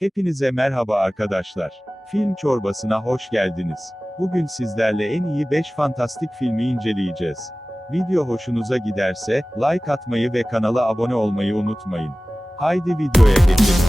Hepinize merhaba arkadaşlar. Film çorbasına hoş geldiniz. Bugün sizlerle en iyi 5 fantastik filmi inceleyeceğiz. Video hoşunuza giderse, like atmayı ve kanala abone olmayı unutmayın. Haydi videoya geçelim.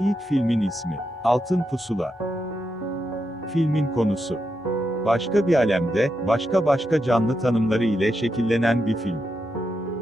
İlk filmin ismi, Altın Pusula. Filmin konusu, başka bir alemde, başka başka canlı tanımları ile şekillenen bir film.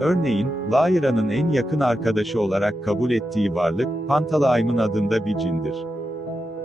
Örneğin, Lyra'nın en yakın arkadaşı olarak kabul ettiği varlık, Pantalaimon adında bir cindir.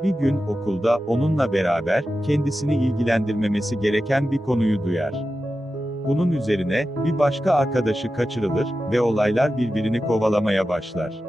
Bir gün, okulda, onunla beraber, kendisini ilgilendirmemesi gereken bir konuyu duyar. Bunun üzerine, bir başka arkadaşı kaçırılır ve olaylar birbirini kovalamaya başlar.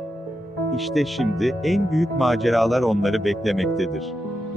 İşte şimdi, en büyük maceralar onları beklemektedir.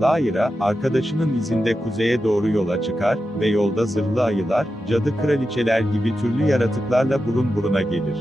Lyra, arkadaşının izinde kuzeye doğru yola çıkar ve yolda zırhlı ayılar, cadı kraliçeler gibi türlü yaratıklarla burun buruna gelir.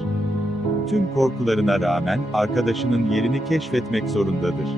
Tüm korkularına rağmen, arkadaşının yerini keşfetmek zorundadır.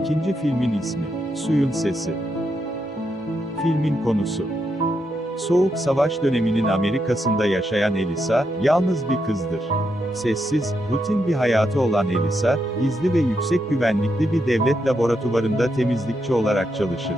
İkinci filmin ismi, Suyun Sesi. Filmin konusu, Soğuk Savaş döneminin Amerika'sında yaşayan Elisa, yalnız bir kızdır. Sessiz, rutin bir hayatı olan Elisa, gizli ve yüksek güvenlikli bir devlet laboratuvarında temizlikçi olarak çalışır.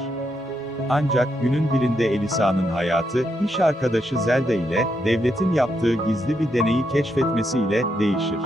Ancak günün birinde Elisa'nın hayatı, iş arkadaşı Zelda ile, devletin yaptığı gizli bir deneyi keşfetmesiyle, değişir.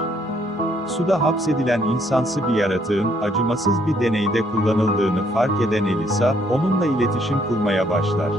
Suda hapsedilen insansı bir yaratığın, acımasız bir deneyde kullanıldığını fark eden Elisa, onunla iletişim kurmaya başlar.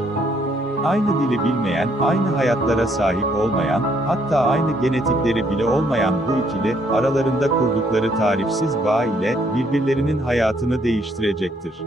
Aynı dili bilmeyen, aynı hayatlara sahip olmayan, hatta aynı genetikleri bile olmayan bu ikili, aralarında kurdukları tarifsiz bağ ile, birbirlerinin hayatını değiştirecektir.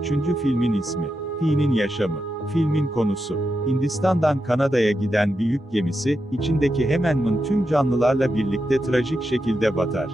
Üçüncü filmin ismi, Pi'nin Yaşamı. Filmin konusu, Hindistan'dan Kanada'ya giden bir yük gemisi, içindeki Hemenman tüm canlılarla birlikte trajik şekilde batar.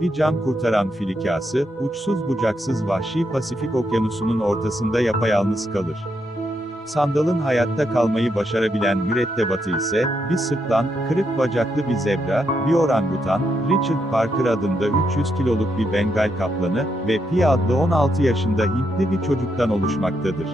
Bir can kurtaran filikası, uçsuz bucaksız vahşi Pasifik okyanusunun ortasında yapayalnız kalır. Sandal'ın hayatta kalmayı başarabilen mürettebatı ise, bir sırtlan, kırık bacaklı bir zebra, bir orangutan, Richard Parker adında 300 kiloluk bir Bengal kaplanı ve Pi adlı 16 yaşında Hintli bir çocuktan oluşmaktadır.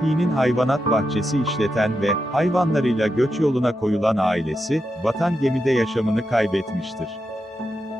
Pi'nin hayvanat bahçesi işleten ve hayvanlarıyla göç yoluna koyulan ailesi, batan gemide yaşamını kaybetmiştir.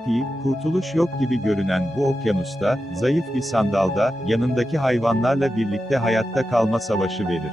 Pi, kurtuluş yok gibi görünen bu okyanusta, zayıf bir sandalda, yanındaki hayvanlarla birlikte hayatta kalma savaşı verir.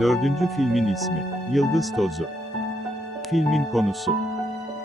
Dördüncü filmin ismi, Yıldız Tozu. Filmin konusu.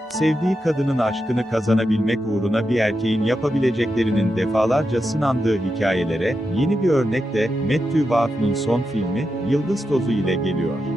Sevdiği kadının aşkını kazanabilmek uğruna bir erkeğin yapabileceklerinin defalarca sınandığı hikayelere, yeni bir örnek de, Matthew Vaughn son filmi, Yıldız Tozu ile geliyor.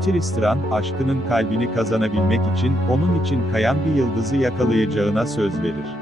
Tristram, aşkının kalbini kazanabilmek için, onun için kayan bir yıldızı yakalayacağına söz verir.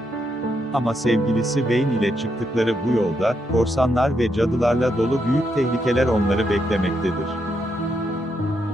Ama sevgilisi Wayne ile çıktıkları bu yolda, korsanlar ve cadılarla dolu büyük tehlikeler onları beklemektedir.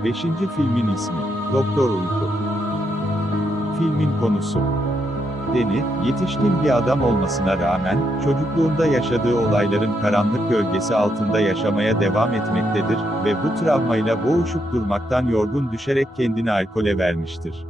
Beşinci filmin ismi, Doktor Uyku. Filmin konusu, Deni, yetişkin bir adam olmasına rağmen, çocukluğunda yaşadığı olayların karanlık gölgesi altında yaşamaya devam etmektedir ve bu travmayla boğuşup durmaktan yorgun düşerek kendini alkole vermiştir.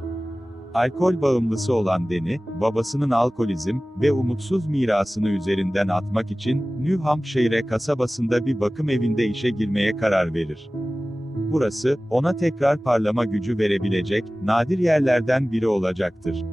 Alkol bağımlısı olan Deni, babasının alkolizm ve umutsuz mirasını üzerinden atmak için, New Hampshire kasabasında bir bakım evinde işe girmeye karar verir. Burası, ona tekrar parlama gücü verebilecek, nadir yerlerden biri olacaktır.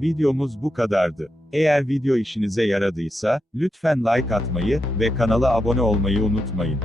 Videomuz bu kadardı. Eğer video işinize yaradıysa, lütfen like atmayı ve kanala abone olmayı unutmayın.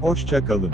Hoşça kalın.